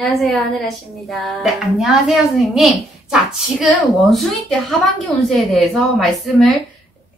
안녕하세요, 하늘아 씨입니다. 네, 안녕하세요, 선생님. 자, 지금 원숭이 때 하반기 운세에 대해서 말씀을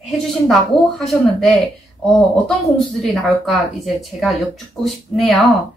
해주신다고 하셨는데, 어, 떤 공수들이 나올까 이제 제가 여쭙고 싶네요.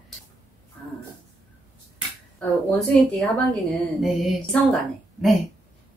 아, 어, 원숭이 띠 하반기는 네. 이성 간에, 네.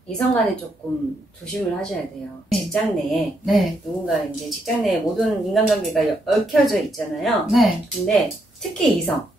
이성 간에 조금 조심을 하셔야 돼요. 네. 직장 내에 네. 누군가 이제 직장 내에 모든 인간관계가 여- 얽혀져 있잖아요. 네. 근데 특히 이성,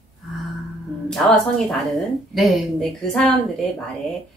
나와 성이 다른, 네. 근데 그 사람들의 말에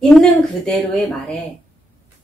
있는 그대로의 말에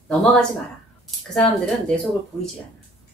넘어가지 마라. 그 사람들은 내 속을 보이지 않아.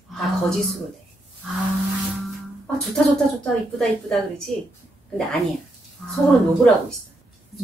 다 아. 거짓으로 돼. 아. 아 좋다 좋다 좋다 이쁘다 이쁘다 그러지. 근데 아니야. 아. 속으로 욕을 하고 있어.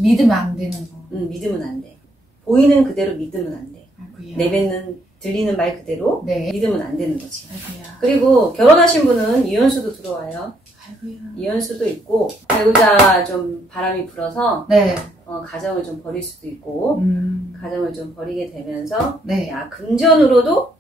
믿으면 안 되는 거. 응, 믿으면 안 돼. 보이는 그대로 믿으면 안 돼. 아이고야. 내뱉는 들리는 말 그대로 네. 믿으면 안 되는 거지. 아이고야. 그리고 결혼하신 분은 유연수도 들어와요. 아이고야. 유연수도 있고 배우자 좀 바람이 불어서 네. 어, 가정을 좀 버릴 수도 있고 음. 가정을 좀 버리게 되면서 네. 야 금전으로도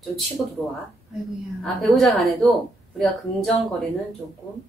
좀 치고 들어와. 아이고야. 아 배우자 간에도 우리가 금전 거래는 조금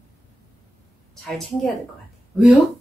잘 챙겨야 될 것 같아. 왜요?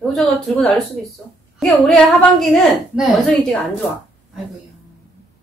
배우자가 들고 나를 수도 있어. 이게 올해 하반기는 네. 원숭이띠가 안 좋아. 아이고야.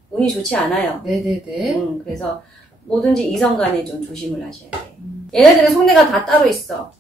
운이 좋지 않아요. 네네네. 음, 그래서 뭐든지 이성 간에 좀 조심을 하셔야 돼. 음. 얘네들의 속내가 다 따로 있어.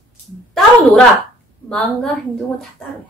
따로 놀아. 마음과 행동은 다 따로야.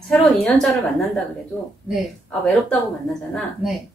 새로운 인연자를 만난다 그래도 네. 아 외롭다고 만나잖아. 네.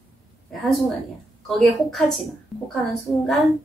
한순간이야. 거기에 혹하지 마. 혹하는 순간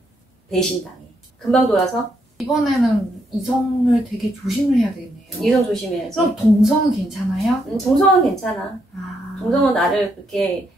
배신당해. 금방 돌아서 이번에는 이성을 되게 조심을 해야 되겠네요. 이성 조심해야지. 그럼 동성은 괜찮아요? 음, 동성은 괜찮아. 아. 동성은 나를 그렇게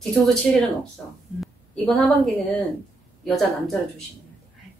뒤통수 칠 일은 없어. 이번 하반기는 여자 남자를 조심해야 돼.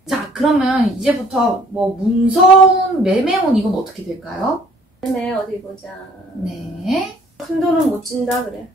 자, 그러면 이제부터 뭐 문서운, 매매운 이건 어떻게 될까요? 그다음에 어디 보자. 네. 큰 돈은 못 진다 그래.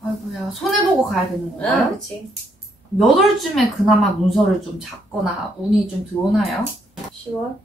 아이고야, 손해보고 가야 되는 아, 건가요? 그렇지. 몇 월쯤에 그나마 문서를 좀 잡거나 운이 좀 들어오나요? 10월?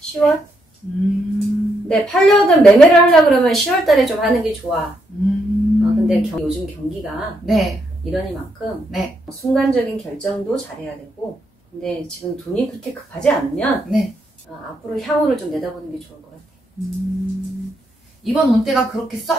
10월? 음. 네, 팔려든 매매를 하려 그러면 10월 달에 좀 하는 게 좋아. 음. 어, 근데 경- 요즘 경기가 네. 이러니만큼 네. 순간적인 결정도 잘해야 되고 근데 지금 돈이 그렇게 급하지 않으면 네. 어, 앞으로 향후를 좀 내다보는 게 좋을 것 같아. 음. 이번 운때가 그렇게 썩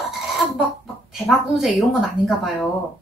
막, 막 대박 운세 이런 건 아닌가 봐요.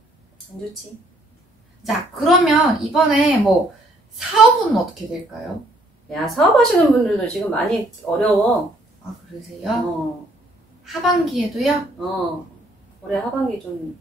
안 좋지? 자, 그러면 이번에 뭐 사업은 어떻게 될까요? 야, 사업하시는 분들도 지금 많이 어려워. 아, 그러세요? 어, 하반기에도요? 어. 올해 하반기 좀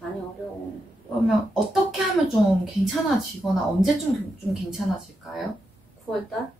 많이 어려워. 그러면 어떻게 하면 좀 괜찮아지거나 언제쯤 좀 괜찮아질까요? 9월달?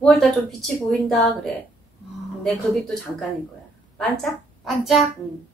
9월달 좀 빛이 보인다 그래. 아, 근데 그 빛도 잠깐일 거야. 반짝? 반짝? 응.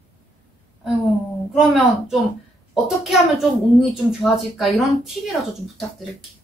아이고, 그러면 좀 어떻게 하면 좀 운이 좀 좋아질까 이런 팁이라도 좀 부탁드릴게요.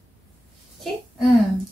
팁? 응.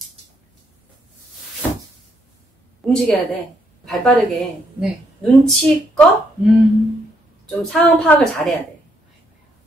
움직여야 돼. 발 빠르게. 네. 눈치껏 음. 좀 상황 파악을 잘해야 돼.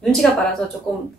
눈치가 빨라서 조금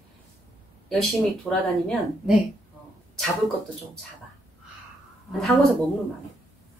열심히 돌아다니면 네. 어, 잡을 것도 좀 잡아. 근데 한 곳에 머무르면 안 돼.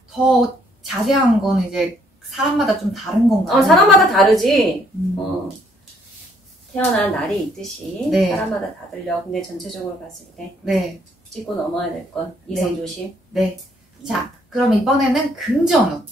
더 자세한 건 이제 사람마다 좀 다른 건가요? 어, 사람마다 다르지. 음. 어, 태어난 날이 있듯이 네. 사람마다 다 들려. 근데 전체적으로 봤을 때 네. 찍고 넘어야 될 건 이성 네. 조심. 네. 자, 그럼 이번에는 금전운.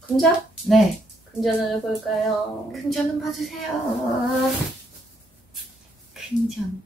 금전? 네. 금전을 해볼까요? 금전운 봐주세요. 금전.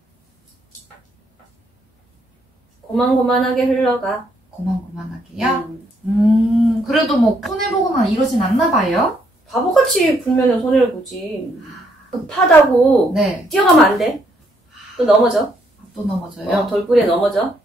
고만고만하게 흘러가. 고만고만하게요. 음. 음, 그래도 뭐 손해보거나 이러진 않나 봐요? 바보같이 불면은 손해를 보지. 급하다고 네. 뛰어가면 안 돼. 또 넘어져. 또 넘어져요. 어, 돌부리에 넘어져.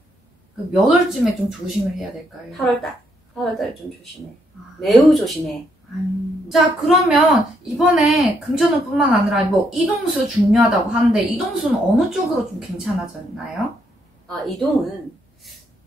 그 몇 월쯤에 좀 조심을 해야 될까요? 8월달. 8월달 좀 조심해. 아. 매우 조심해. 음. 자, 그러면 이번에 금전운뿐만 아니라 뭐 이동수 중요하다고 하는데 이동수는 어느 쪽으로 좀 괜찮아졌나요? 아, 이동은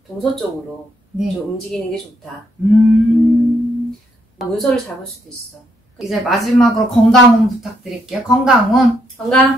동서 쪽으로 네. 좀 움직이는 게 좋다. 음. 문서를 잡을 수도 있어. 이제 마지막으로 건강운 부탁드릴게요. 건강운. 건강.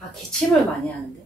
아, 기침을 많이 하는데.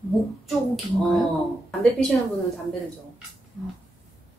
목 쪽인가요? 어, 담배 피시는 분은 담배를 좀, 어.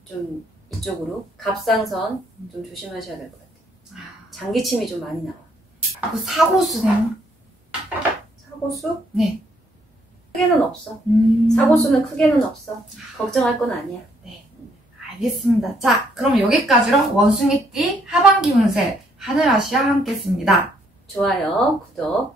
좀 이쪽으로 갑상선 좀 조심하셔야 될 것 같아요. 아, 장기침이 좀 많이 나와. 그 사고수생. 사고수? 네. 크게는 없어. 음. 사고 수는 크게는 없어. 걱정할 건 아니야. 알겠습니다. 자, 그럼 여기까지로 원숭이띠 하반기 운세 하늘아시아 함께 했습니다. 좋아요, 구독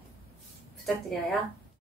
부탁드려요.